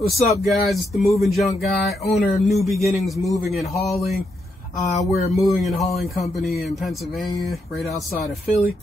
What's up, guys? It's the Move N' Junk Guy, owner of New Beginnings Moving and Hauling. Uh, we're a moving and hauling company in Pennsylvania, right outside of Philly.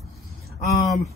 Um,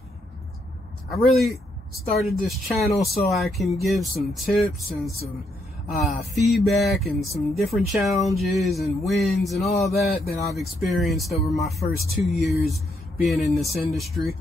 I really started this channel so I can give some tips and some uh, feedback and some different challenges and wins and all that that I've experienced over my first two years being in this industry.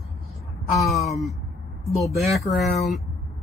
Um, little background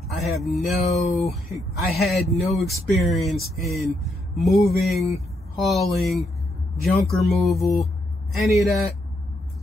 I have no, I had no experience in moving, hauling, junk removal, any of that.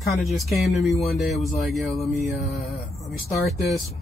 Kind of just came to me one day. It was like, yo, let me, uh, let me start this.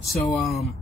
So, um,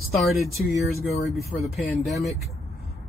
started two years ago, right before the pandemic,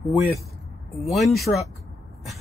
with one truck.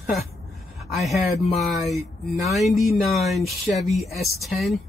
I had my 99 Chevy S10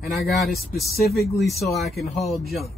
and I got it specifically so I can haul junk.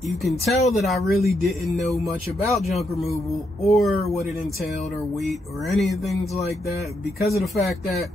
You can tell that I really didn't know much about junk removal or what it entailed or weight or anything like that because of the fact that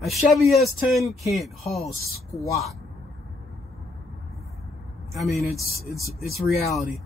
a Chevy S10 can't haul squat. I mean, it's it's it's reality.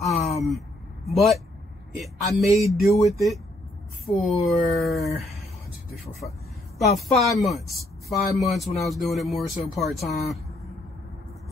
Um, but it, I made do with it for one, two, three, four, five, about five months five months when I was doing it more so part time,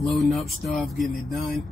loading up stuff, getting it done.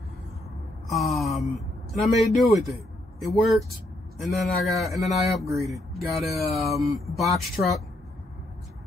Um, and I made do with it. It worked, and then I got and then I upgraded. Got a um, box truck.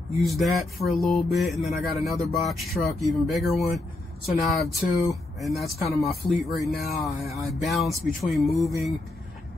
Used that for a little bit, and then I got another box truck, even bigger one. So now I have two, and that's kind of my fleet right now. I, I balance between moving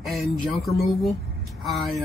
and junk removal. I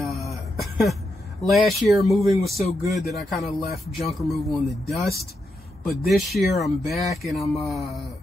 uh, last year moving was so good that I kind of left junk removal in the dust. But this year I'm back and I'm uh,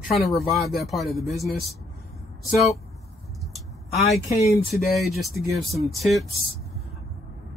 trying to revive that part of the business. So I came today just to give some tips.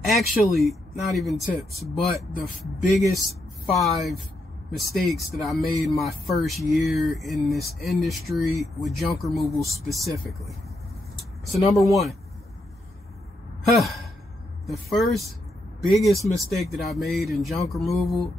Actually, not even tips, but the biggest five mistakes that I made my first year in this industry with junk removal specifically. So number one, the first biggest mistake that I made in junk removal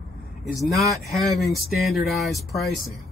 is not having standardized pricing.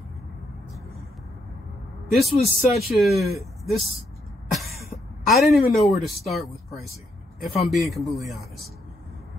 This was such a this I didn't even know where to start with pricing, if I'm being completely honest.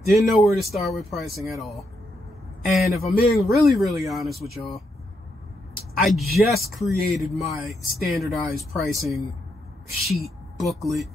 Didn't know where to start with pricing at all. And if I'm being really, really honest with y'all, I just created my standardized pricing sheet, booklet,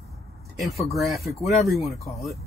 infographic, whatever you want to call it.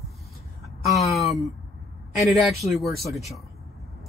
Um, and it actually works like a charm.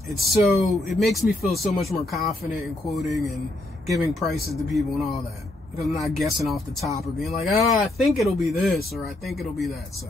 It's so, it makes me feel so much more confident in quoting and giving prices to people and all that. Because I'm not guessing off the top or being like, oh, I think it'll be this or I think it'll be that. So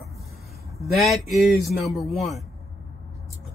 that is number one.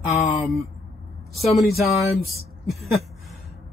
Um, so many times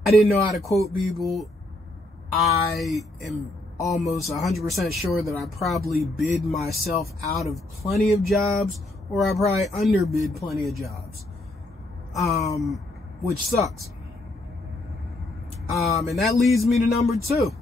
I didn't know how to quote people. I am almost 100% sure that I probably bid myself out of plenty of jobs or I probably underbid plenty of jobs, um, which sucks. Um, and that leads me to number two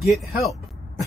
get help.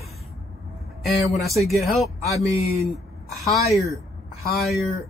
and when I say get help, I mean hire, hire,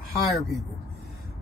hire people.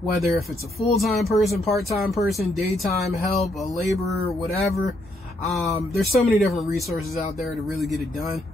Whether if it's a full time person, part time person, daytime help, a laborer, whatever. Um, there's so many different resources out there to really get it done.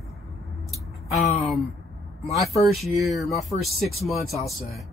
Um, my first year, my first six months, I'll say.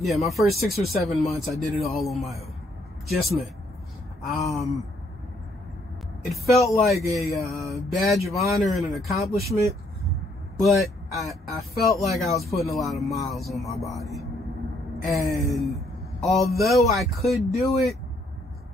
Yeah, my first six or seven months, I did it all on my own. Just me. Um, it felt like a uh, badge of honor and an accomplishment, but I, I felt like I was putting a lot of miles on my body. And although I could do it,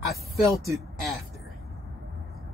I felt it after.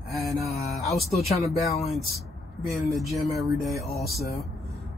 And uh, I was still trying to balance being in the gym every day also.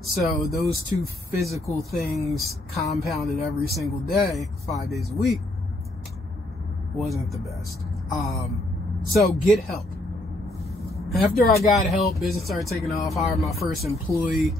So those two physical things compounded every single day, five days a week, wasn't the best. Um, so get help. After I got help, business started taking off. Hired my first employee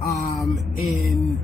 um, in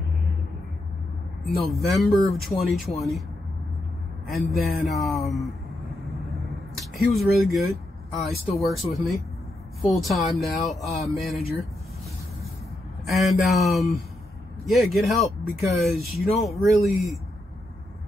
November of 2020, and then um, he was really good. Uh, he still works with me full time now uh, manager. And um, yeah, get help because you don't really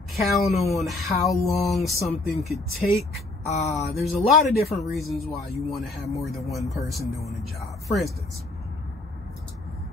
count on how long something could take. Uh, there's a lot of different reasons why you want to have more than one person doing a job. For instance,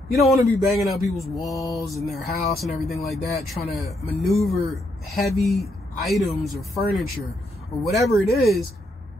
you don't want to be banging up people's walls in their house and everything like that, trying to maneuver heavy items or furniture or whatever it is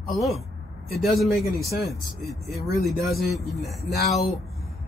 alone. It doesn't make any sense. It, it really doesn't. Now,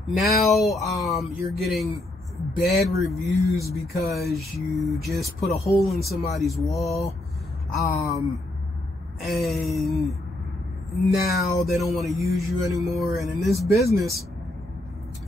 now um, you're getting bad reviews because you just put a hole in somebody's wall. Um, and now they don't want to use you anymore. And in this business,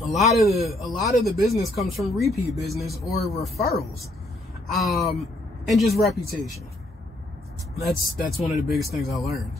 a lot of the a lot of the business comes from repeat business or referrals, um, and just reputation. That's that's one of the biggest things I learned.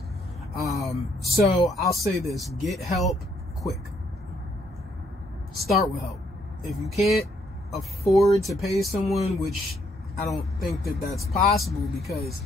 Um, so I'll say this: get help quick. Start with help. If you can't afford to pay someone, which I don't think that that's possible because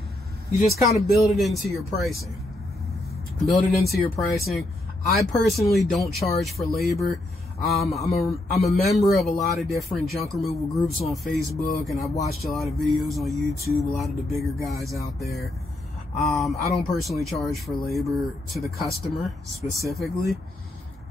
you just kind of build it into your pricing. Build it into your pricing. I personally don't charge for labor. Um, I'm a I'm a member of a lot of different junk removal groups on Facebook, and I've watched a lot of videos on YouTube. A lot of the bigger guys out there. Um, I don't personally charge for labor to the customer specifically.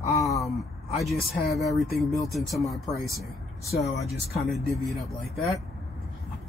Um, I just have everything built into my pricing, so I just kind of divvy it up like that.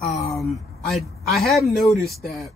Um, I I have noticed that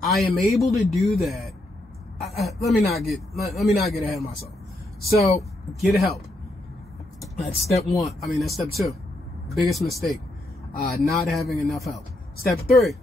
I am able to do that. I, let me not get let, let me not get ahead of myself. So get help. That's step one. I mean, that's step two. Biggest mistake. Uh, not having enough help. Step three.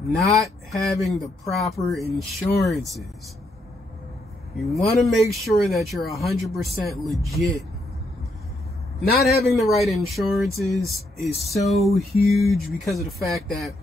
Not having the proper insurances. You want to make sure that you're 100% legit. Not having the right insurances is so huge because of the fact that,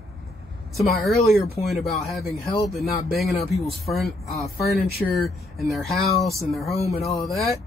to my earlier point about having help and not banging up people's furn- uh, furniture and their house and their home and all of that,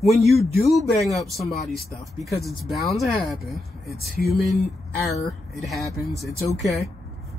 when you do bang up somebody's stuff, because it's bound to happen, it's human error, it happens, it's okay.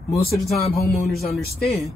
Most of the time, homeowners understand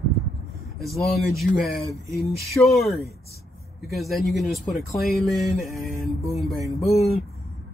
as long as you have insurance, because then you can just put a claim in and boom, bang, boom.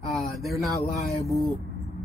Uh, they're not liable.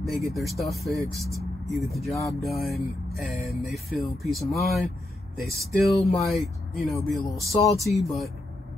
They get their stuff fixed. You get the job done, and they feel peace of mind. They still might, you know, be a little salty, but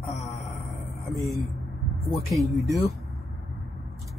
uh, I mean, what can you do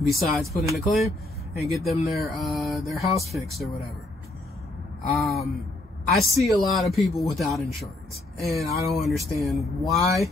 besides put in a claim and get them their uh, their house fixed or whatever? Um, I see a lot of people without insurance, and I don't understand why.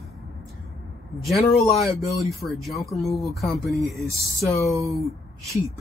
General liability for a junk removal company is so cheap.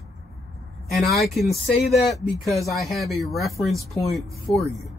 And I can say that because I have a reference point for you.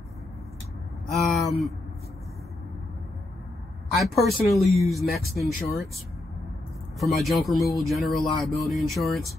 Um, I personally use Next Insurance for my junk removal general liability insurance.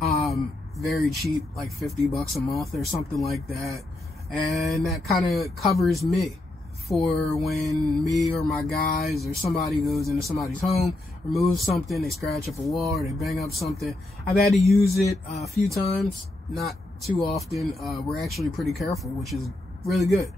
Um, very cheap, like 50 bucks a month or something like that. And that kind of covers me for when me or my guys or somebody goes into somebody's home, removes something, they scratch up a wall or they bang up something. I've had to use it a few times, not too often. Uh, we're actually pretty careful, which is really good.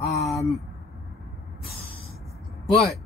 Um, but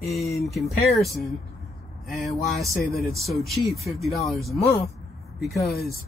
in comparison, and why I say that it's so cheap, $50 a month, because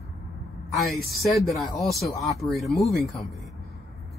I said that I also operate a moving company.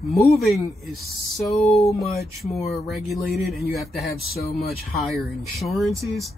Moving is so much more regulated and you have to have so much higher insurances.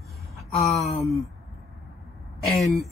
Um, and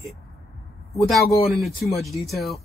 without going into too much detail,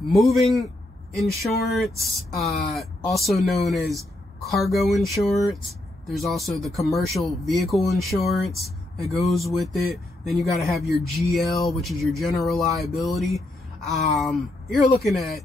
moving insurance, uh, also known as cargo insurance, there's also the commercial vehicle insurance that goes with it. Then you got to have your GL, which is your general liability. Um, you're looking at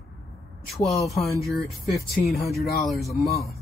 $1,200, $1,500 a month.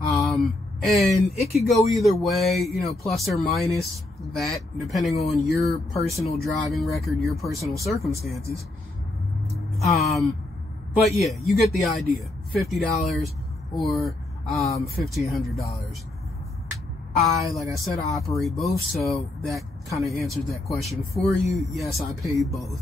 Um, and it could go either way, you know, plus or minus that, depending on your personal driving record, your personal circumstances. Um, but yeah, you get the idea. $50 or um, $1,500. I, like I said, I operate both, so that kind of answers that question for you. Yes, I pay both.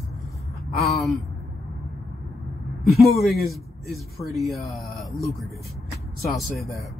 Um, moving is is pretty uh, lucrative, so I'll say that.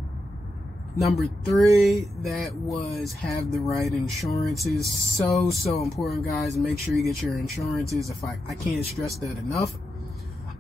Number three, that was have the right insurances. So, so important, guys. Make sure you get your insurances. If I, I can't stress that enough.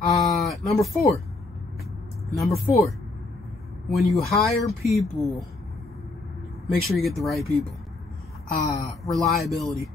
Uh, number four, number four, when you hire people, make sure you get the right people. Uh, reliability.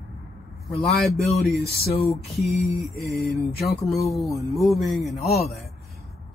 Reliability is so key in junk removal and moving and all that.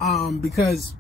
Um, because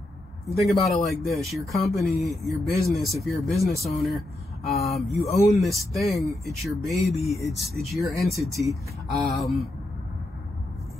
think about it like this your company your business if you're a business owner um, you own this thing it's your baby it's it's your entity um,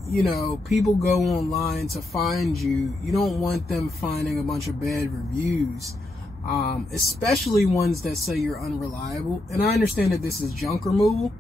you know people go online to find you you don't want them finding a bunch of bad reviews um, especially ones that say you're unreliable. And i understand that this is junk removal.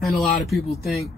And a lot of people think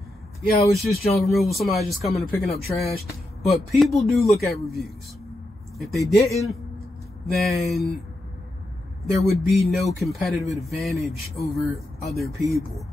yeah it was just junk removal. Somebody just coming and picking up trash. But people do look at reviews. If they didn't, then there would be no competitive advantage over other people.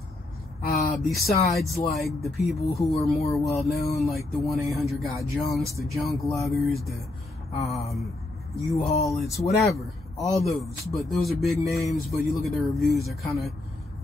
Uh, besides, like the people who are more well known, like the 1 800 Got Junks, the Junk Luggers, the um, U Haul, it's whatever, all those. But those are big names. But you look at their reviews, they're kind of,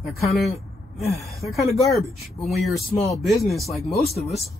they're kind of, they're kind of garbage. But when you're a small business, like most of us,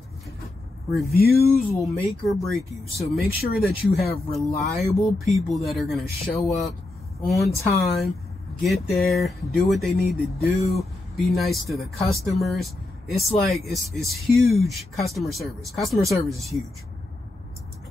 Reviews will make or break you. So make sure that you have reliable people that are going to show up on time, get there, do what they need to do, be nice to the customers. It's like it's it's huge customer service. Customer service is huge.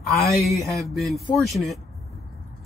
I have been fortunate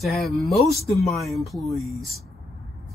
to have most of my employees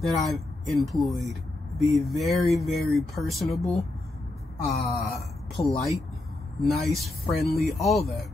that I've employed be very, very personable, uh, polite, nice, friendly, all that.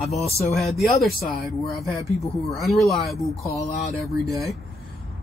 I've also had the other side where I've had people who are unreliable call out every day,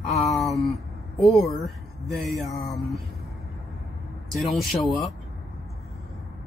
um, or they um, they don't show up,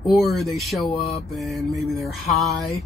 or they show up and maybe they're high,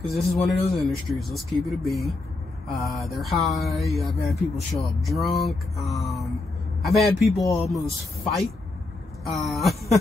because this is one of those industries. Let's keep it a being. Uh, they're high. I've had people show up drunk. Um, I've had people almost fight. Uh,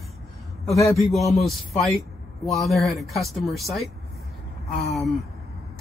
I've had people almost fight while they're at a customer site. Um,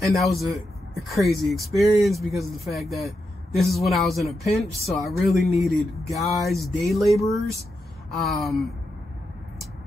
and that was a, a, crazy experience because of the fact that this is when I was in a pinch. So I really needed guys, day laborers. Um,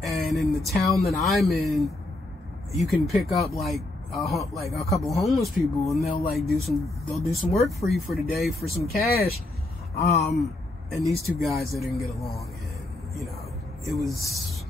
and in the town that I'm in, you can pick up like like a couple homeless people and they'll like do some they'll do some work for you for the day for some cash um and these two guys they didn't get along and you know it was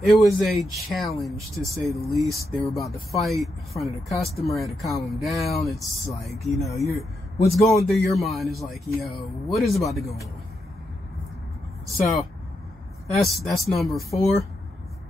it was a challenge to say the least. They were about to fight in front of the customer, I had to calm them down. It's like, you know, you're what's going through your mind is like, yo, what is about to go on? So that's that's number four.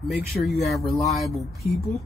Make sure you have reliable people.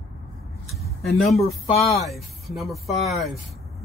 And number five, number five,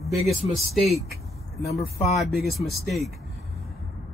biggest mistake. Number five, biggest mistake.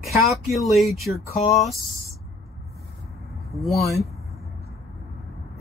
Calculate your costs. One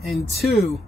and two,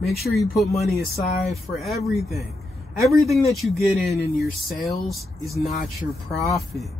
make sure you put money aside for everything. Everything that you get in in your sales is not your profit.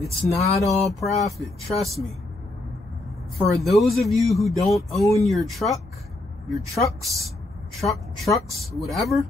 It's not all profit, trust me. For those of you who don't own your truck, your trucks, truck, trucks, whatever,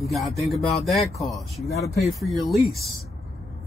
you got to think about that cost. You got to pay for your lease.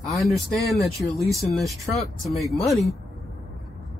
I understand that you're leasing this truck to make money,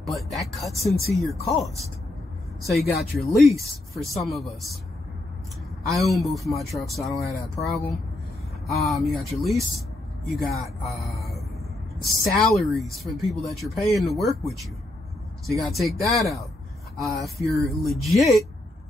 but that cuts into your cost. So you got your lease for some of us. I own both of my trucks, so I don't have that problem. Um, you got your lease. You got uh, salaries for the people that you're paying to work with you. So you got to take that out. Uh, if you're legit,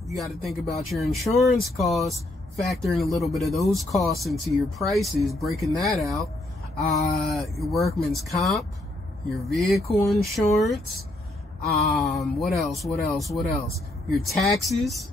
you got to think about your insurance costs, factoring a little bit of those costs into your prices, breaking that out. Uh, your workman's comp, your vehicle insurance, um, what else? What else? What else? Your taxes.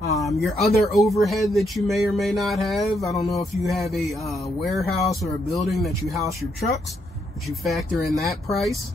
Um, your other overhead that you may or may not have. I don't know if you have a uh, warehouse or a building that you house your trucks, but you factor in that price.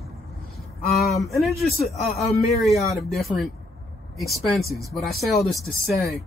Um, and it's just a, a myriad of different expenses. But I say all this to say,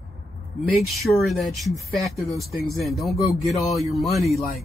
make sure that you factor those things in. Don't go get all your money like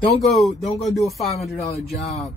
don't go don't go do a $500 job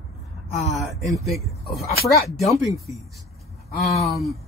uh, and think I forgot dumping fees. Um,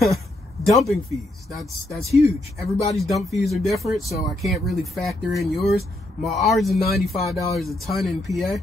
dumping fees. That's that's huge. Everybody's dump fees are different, so I can't really factor in yours. My ours is ninety five dollars a ton in PA.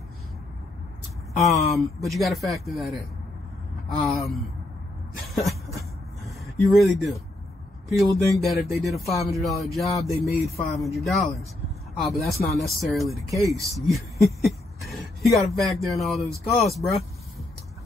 Um, but you got to factor that in. Um, you really do. People think that if they did a five hundred dollar job, they made five hundred dollars. Uh, but that's not necessarily the case. You, you got to factor in all those costs, bro.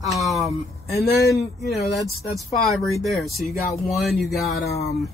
Um, and then you know that's that's five right there. So you got one. You got um.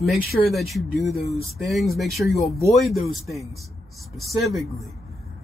Make sure that you do those things. Make sure you avoid those things specifically.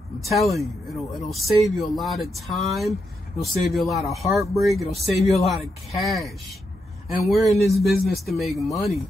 I'm telling you, it'll it'll save you a lot of time. It'll save you a lot of heartbreak. It'll save you a lot of cash. And we're in this business to make money.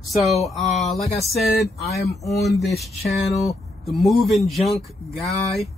So, uh, like I said, I am on this channel, the Move N' Junk Guy,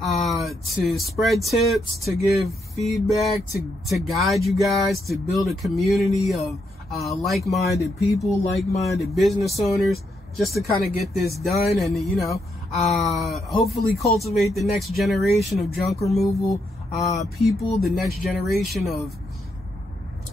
uh, to spread tips, to give feedback, to, to guide you guys, to build a community of uh, like-minded people, like-minded business owners, just to kind of get this done and, you know, uh, hopefully cultivate the next generation of junk removal uh, people, the next generation of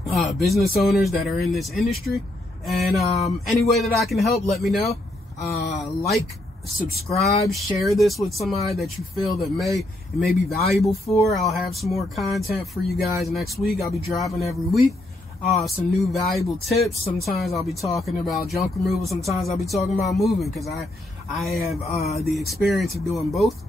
uh, business owners that are in this industry. And um, any way that I can help, let me know. Uh, like, subscribe, share this with somebody that you feel that may it may be valuable for. I'll have some more content for you guys next week. I'll be dropping every week. Uh, some new valuable tips. Sometimes I'll be talking about junk removal. Sometimes I'll be talking about moving because I I have uh, the experience of doing both.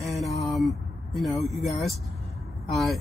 And um, you know, you guys, uh,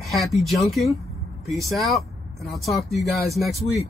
happy junking. Peace out, and I'll talk to you guys next week.